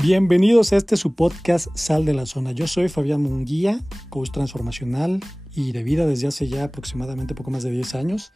Bienvenidos a este su podcast Sal de la Zona. Yo soy Fabián Munguía, coach transformacional y de vida desde hace ya aproximadamente poco más de 10 años.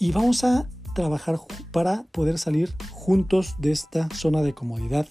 Y vamos a trabajar para poder salir juntos de esta zona de comodidad,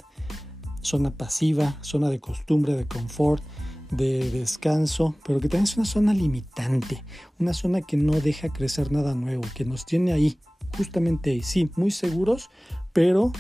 zona pasiva, zona de costumbre, de confort, de descanso, pero que también es una zona limitante, una zona que no deja crecer nada nuevo, que nos tiene ahí, justamente ahí, sí, muy seguros, pero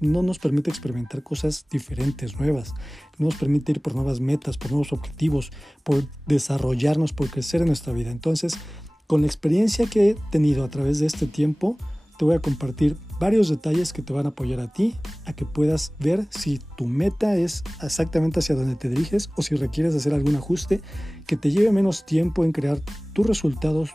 no nos permite experimentar cosas diferentes, nuevas. No nos permite ir por nuevas metas, por nuevos objetivos, por desarrollarnos, por crecer en nuestra vida. Entonces, con la experiencia que he tenido a través de este tiempo, te voy a compartir varios detalles que te van a apoyar a ti a que puedas ver si tu meta es exactamente hacia donde te diriges o si requieres hacer algún ajuste que te lleve menos tiempo en crear tus resultados,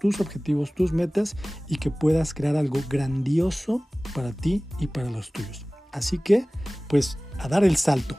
tus objetivos, tus metas y que puedas crear algo grandioso para ti y para los tuyos. Así que, pues, a dar el salto.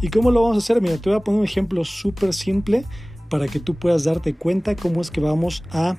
¿Y cómo lo vamos a hacer? Mira, te voy a poner un ejemplo súper simple para que tú puedas darte cuenta cómo es que vamos a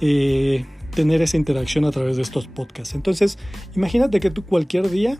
eh, tener esa interacción a través de estos podcasts. Entonces, imagínate que tú cualquier día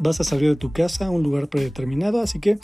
vas a salir de tu casa a un lugar predeterminado, así que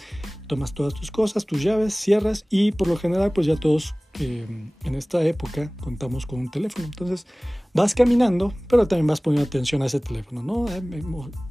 tomas todas tus cosas, tus llaves, cierras y por lo general pues ya todos eh, en esta época contamos con un teléfono. Entonces vas caminando, pero también vas poniendo atención a ese teléfono, ¿no? Eh,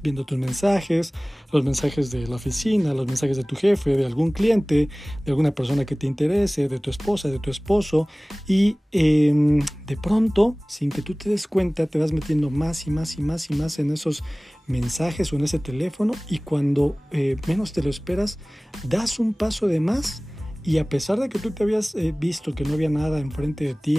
viendo tus mensajes, los mensajes de la oficina, los mensajes de tu jefe, de algún cliente, de alguna persona que te interese, de tu esposa, de tu esposo y em, de pronto, sin que tú te des cuenta, te vas metiendo más y más y más y más en esos mensajes o en ese teléfono y cuando eh, menos te lo esperas, das un paso de más y a pesar de que tú te habías eh, visto que no había nada enfrente de ti,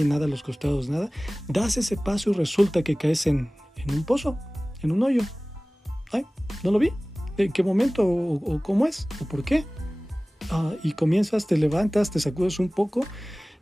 nada a los costados, nada, das ese paso y resulta que caes en, un pozo, en un hoyo. Ay, no lo vi. ¿En qué momento o, cómo es o por qué? Ah, y comienzas, te levantas, te sacudes un poco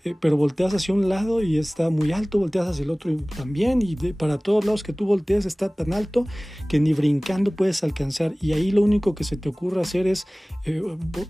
eh, pero volteas hacia un lado y está muy alto, volteas hacia el otro también, y para todos lados que tú volteas está tan alto que ni brincando puedes alcanzar. Y ahí lo único que se te ocurre hacer es, eh,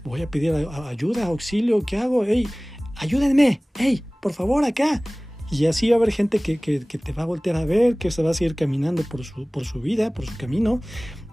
voy a pedir ayuda, auxilio, ¿qué hago? ¡Ey, ayúdenme! ¡Ey, por favor, acá! Y así va a haber gente que, te va a voltear a ver, que se va a seguir caminando por por su vida, por su camino.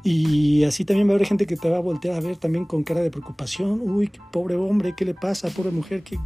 Y así también va a haber gente que te va a voltear a ver también con cara de preocupación. Uy, pobre hombre, ¿qué le pasa? Pobre mujer, ¿qué,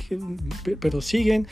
pero siguen.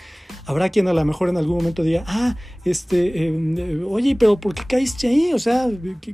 Habrá quien a lo mejor en algún momento diga, ah, este, em, oye, pero ¿por qué caíste ahí? O sea,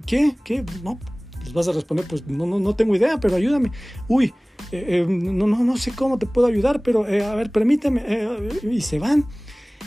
¿qué? ¿Qué? No, les vas a responder, pues no, no, no tengo idea, pero ayúdame. Uy, eh, em, no, no, no sé cómo te puedo ayudar, pero eh, a ver, permíteme. Eh, y se van.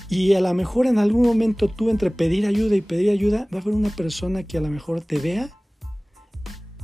Y a lo mejor en algún momento tú entre pedir ayuda y pedir ayuda, va a haber una persona que a lo mejor te vea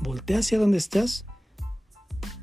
voltea hacia donde estás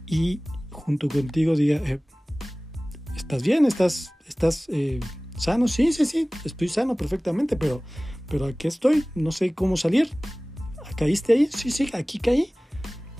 y junto contigo diga, eh, ¿estás bien? ¿Estás, estás eh, sano? Sí, sí, sí, estoy sano perfectamente, pero, pero aquí estoy, no sé cómo salir. ¿Caíste ahí? Sí, sí, aquí caí.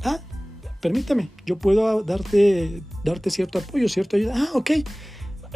Ah, permítame, yo puedo darte, darte cierto apoyo, cierta ayuda. Ah, ok.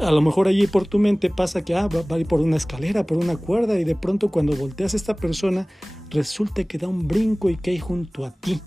A lo mejor allí por tu mente pasa que ah, va, va, a ir por una escalera, por una cuerda, y de pronto cuando volteas a esta persona, resulta que da un brinco y cae junto a ti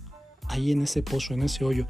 ahí en ese pozo, en ese hoyo.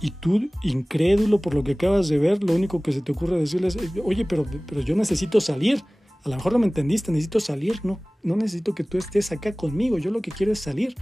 Y tú, incrédulo por lo que acabas de ver, lo único que se te ocurre decirles, oye, pero, pero yo necesito salir. A lo mejor no me entendiste, necesito salir, no, no necesito que tú estés acá conmigo, yo lo que quiero es salir.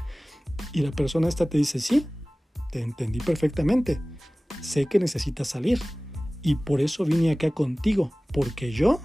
Y la persona esta te dice, sí, te entendí perfectamente, sé que necesitas salir. Y por eso vine acá contigo, porque yo,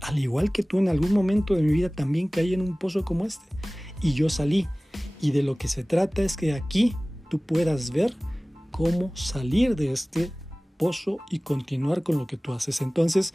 al igual que tú en algún momento de mi vida, también caí en un pozo como este. Y yo salí y de lo que se trata es que aquí tú puedas ver cómo salir de este pozo y continuar con lo que tú haces. Entonces,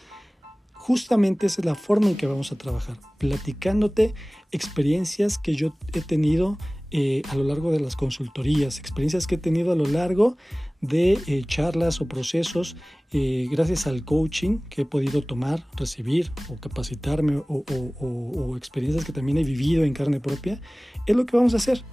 justamente esa es la forma en que vamos a trabajar, platicándote experiencias que yo he tenido eh, a lo largo de las consultorías, experiencias que he tenido a lo largo de eh, charlas o procesos eh, gracias al coaching que he podido tomar, recibir o capacitarme o, experiencias que también he vivido en carne propia, es lo que vamos a hacer,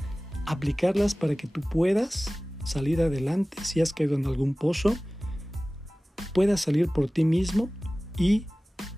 aplicarlas para que tú puedas salir adelante si has caído en algún pozo, puedas salir por ti mismo y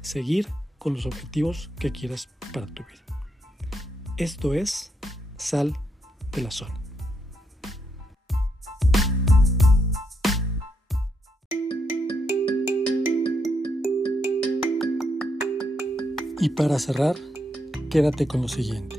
seguir con los objetivos que quieras para tu vida. Esto es Sal la Zona. Y para cerrar, quédate con lo siguiente.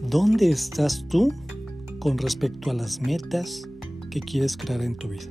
¿Dónde estás tú con respecto a las metas que quieres crear en tu vida?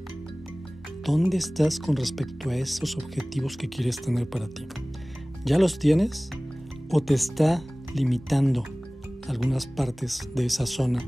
¿Dónde estás con respecto a esos objetivos que quieres tener para ti? ¿Ya los tienes o te está limitando algunas partes de esa zona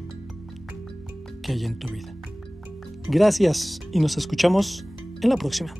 que hay en tu vida? Gracias y nos escuchamos en la próxima.